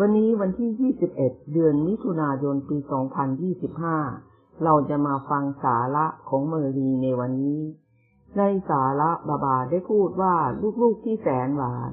วันนี้วันที่ 21 เดือนมิถุนายน ปี 2025 เราจะมาฟังสาระของเมอรีในวันนี้ ในสาระบาบาได้พูดว่าลูกๆที่แสนหวาน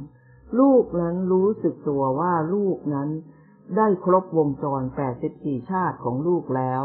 ลูกนั้นรู้สึกตัวว่าลูกนั้น ได้ครบวงจร 84 ชาติของลูกแล้ว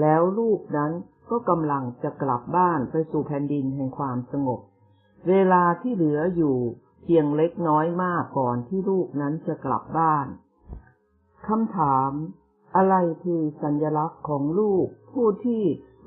แล้วลูกนั้นก็กำลังจะกลับบ้านไปสู่แผ่นดินแห่งความสงบ เวลาที่เหลืออยู่ เพียงเล็กน้อยมากก่อนที่ลูกนั้นจะกลับบ้าน คำถาม อะไรคือสัญลักษณ์ของลูก ผู้ที่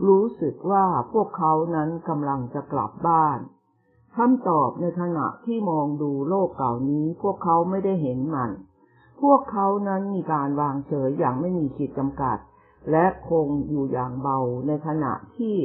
รู้สึกว่าพวกเขานั้นกำลังจะกลับบ้านคำตอบในขณะที่มองดูโลกเก่านี้พวกเขาไม่ได้เห็นมัน พวกเขานั้นมีการวางเฉยอย่างไม่มีขีดจำกัด และคงอยู่อย่างเบาในขณะที่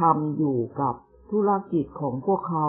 ทำอยู่กับธุรกิจของพวกเขา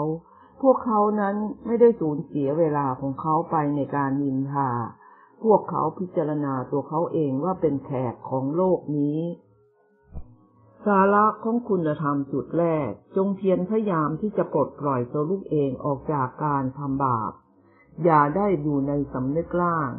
พวกเขานั้นไม่ได้สูญเสียเวลาของเขาไปในการนินทา พวกเขาพิจารณาตัวเขาเองว่าเป็นแขกของโลกนี้ สาระของคุณธรรมจุดแรก จงเพียรพยายามที่จะปลดปล่อยตัวลูกเองออกจากการทำบาป อย่าได้อยู่ในสำนึกล่าง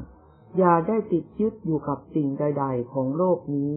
อย่าได้ติดยึดอยู่กับสิ่งใด ๆ ของโลกนี้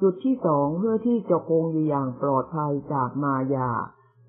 จุดที่สองเพื่อที่จะคงอยู่อย่างปลอดภัยจากมายา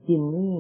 จินนี่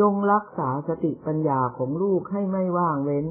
จงรักษาสติปัญญาของลูกให้ไม่ว่างเว้น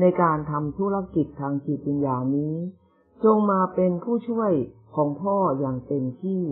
ในการทำธุรกิจทางจิตวิญญานี้ จงมาเป็นผู้ช่วยของพ่ออย่างเต็มที่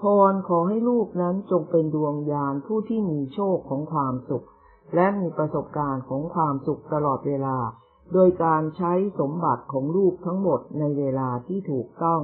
พรขอให้ลูกนั้นจงเป็นดวงยานผู้ที่มีโชคของความสุข และมีประสบการณ์ของความสุขตลอดเวลา โดยการใช้สมบัติของลูกทั้งหมดในเวลาที่ถูกต้อง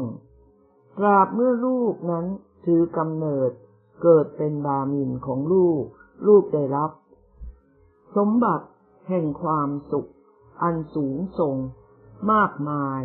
ตราบเมื่อลูกนั้นถือกำเนิดเกิดเป็นบามินของลูก ลูกได้รับ สมบัติแห่งความสุข อันสูงส่ง มากมาย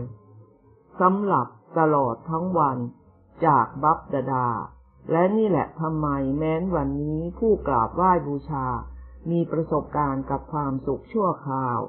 สำหรับตลอดทั้งวันจากบัพดาดา และนี่แหละทำไมแม้นวันนี้ผู้กราบไหว้บูชา มีประสบการณ์กับความสุขชั่วคราว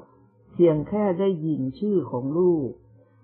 เพียงแค่ได้ยินชื่อของลูก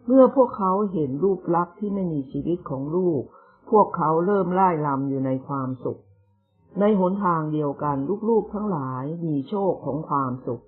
เมื่อพวกเขาเห็นรูปลักษณ์ที่ไม่มีชีวิตของลูก พวกเขาเริ่มไล่ลำอยู่ในความสุข ในหนทางเดียวกันลูกๆทั้งหลายมีโชคของความสุข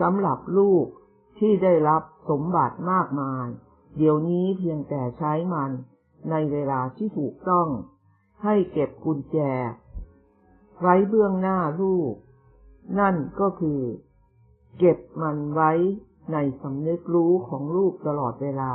สำหรับลูกที่ได้รับสมบัติมากมาย เดี๋ยวนี้เพียงแต่ใช้มันในเวลาที่ถูกต้อง ให้เก็บกุญแจ ไว้เบื้องหน้าลูก นั่นก็คือ เก็บมันไว้ในสำนึกรู้ของลูกตลอดเวลา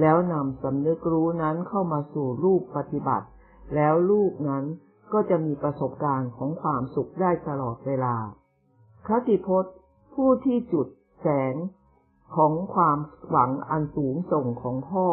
แล้วนำสำนึกรู้นั้นเข้ามาสู่ลูกปฏิบัติ แล้วลูกนั้น ก็จะมีประสบการณ์ของความสุขได้ตลอดเวลา คติพจน์ ผู้ที่จุดแสงของความหวังอันสูงส่งของพ่อ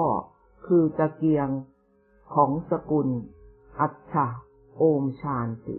คือตะเกียงของสกุล อัจฉาโอมชานติ